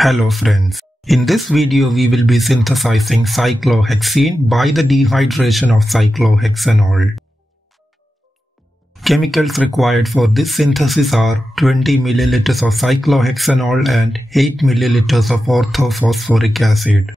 Hello friends. In this video we will be synthesizing cyclohexene by the dehydration of cyclohexanol. Chemicals required for this synthesis are 20 ml of cyclohexanol and 8 ml of orthophosphoric acid.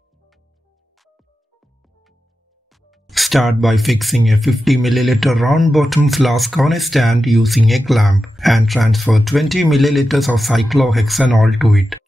Start by fixing a 50 ml round bottom flask on a stand using a clamp and transfer 20 ml of cyclohexanol to it.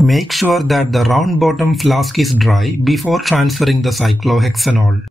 Make sure that the round bottom flask is dry before transferring the cyclohexanol.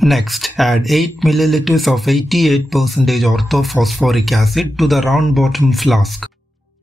Next, add 8 ml of 88% orthophosphoric acid to the round bottom flask.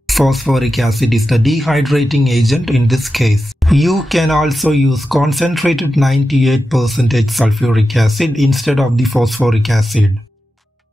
Phosphoric acid is the dehydrating agent in this case. You can also use concentrated 98% sulfuric acid instead of the phosphoric acid.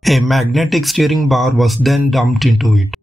A magnetic stirring bar was then dumped into it.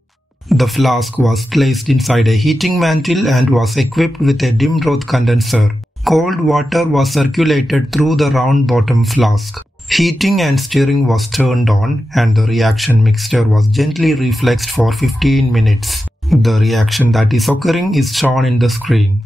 The flask was placed inside a heating mantle and was equipped with a Dimroth condenser. Cold water was circulated through the round bottom flask. Heating and stirring was turned on and the reaction mixture was gently refluxed for 15 minutes. The reaction that is occurring is shown in the screen.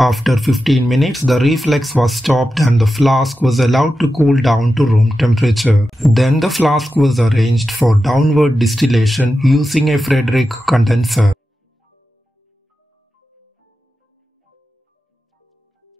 After 15 minutes, the reflux was stopped and the flask was allowed to cool down to room temperature. Then the flask was arranged for downward distillation using a Friedrichs condenser.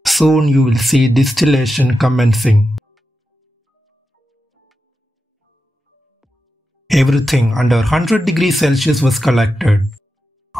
Soon you will see distillation commencing. Everything under 100 degrees Celsius was collected.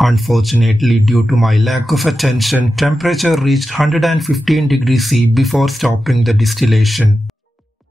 Unfortunately, due to my lack of attention, temperature reached 115 degrees C before stopping the distillation.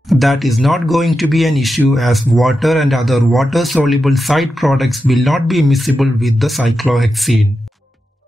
That is not going to be an issue as water and other water-soluble side products will not be miscible with the cyclohexene.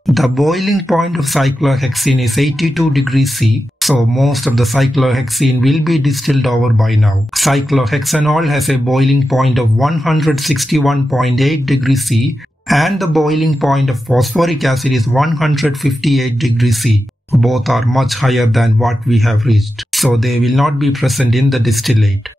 The boiling point of cyclohexene is 82 degrees C, so most of the cyclohexene will be distilled over by now. Cyclohexanol has a boiling point of 161.8 degrees C and the boiling point of phosphoric acid is 158 degrees C. Both are much higher than what we have reached, so they will not be present in the distillate.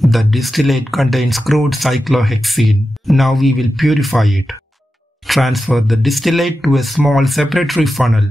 The distillate contains crude cyclohexene. Now we will purify it. Transfer the distillate to a small separatory funnel.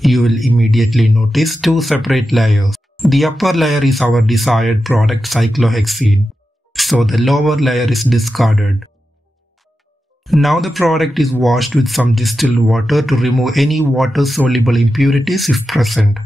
You will immediately notice two separate layers. The upper layer is our desired product cyclohexene, so the lower layer is discarded. Now the product is washed with some distilled water to remove any water-soluble impurities if present.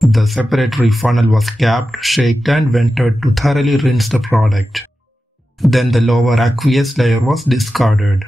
The separatory funnel was capped, shaked and vented to thoroughly rinse the product. Then the lower aqueous layer was discarded.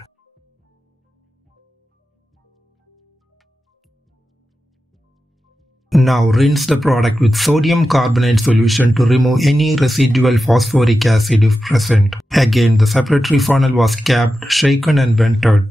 Now rinse the product with sodium carbonate solution to remove any residual phosphoric acid if present. Again the separatory funnel was capped, shaken and vented.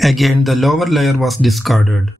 Again the lower layer was discarded.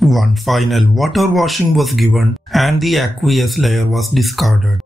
One final water washing was given and the aqueous layer was discarded.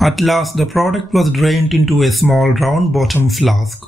At last the product was drained into a small round bottom flask.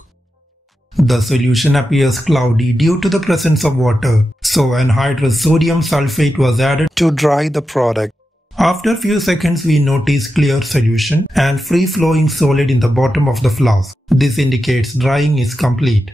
The solution appears cloudy due to the presence of water, so anhydrous sodium sulfate was added to dry the product. After few seconds we notice clear solution and free-flowing solid in the bottom of the flask. This indicates drying is complete.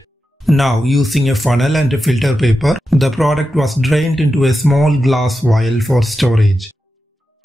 Now using a funnel and a filter paper, the product was drained into a small glass vial for storage.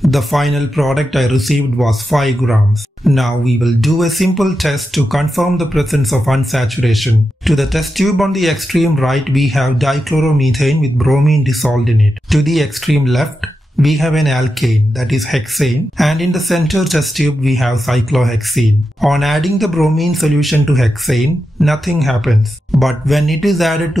The final product I received was 5 grams. Now we will do a simple test to confirm the presence of unsaturation. To the test tube on the extreme right we have dichloromethane with bromine dissolved in it. To the extreme left we have an alkane that is hexane and in the center test tube we have cyclohexene. On adding the bromine solution to hexane, nothing happens. But when it is added to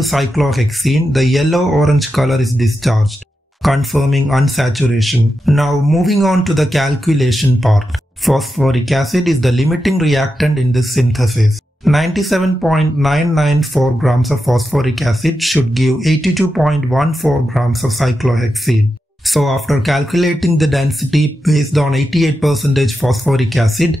cyclohexene, the yellow-orange color is discharged confirming unsaturation. Now moving on to the calculation part. Phosphoric acid is the limiting reactant in this synthesis. 97.994 grams of phosphoric acid should give 82.14 grams of cyclohexene. So after calculating the density based on 88% phosphoric acid,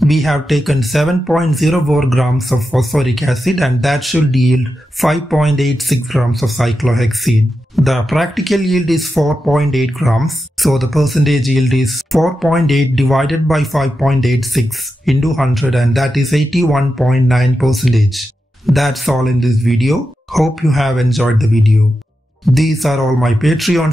we have taken 7.04 grams of phosphoric acid and that should yield 5.86 grams of cyclohexene. The practical yield is 4.8 grams, so the percentage yield is 4.8 divided by 5.86 into 100 and that is 81.9 percentage. That's all in this video. Hope you have enjoyed the video. These are all my Patreon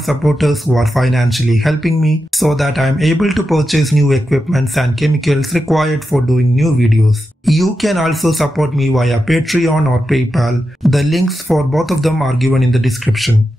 supporters who are financially helping me so that I am able to purchase new equipments and chemicals required for doing new videos. You can also support me via Patreon or PayPal. The links for both of them are given in the description.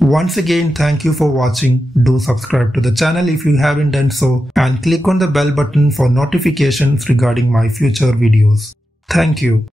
Once again, thank you for watching. Do subscribe to the channel if you haven't done so and click on the bell button for notifications regarding my future videos. Thank you.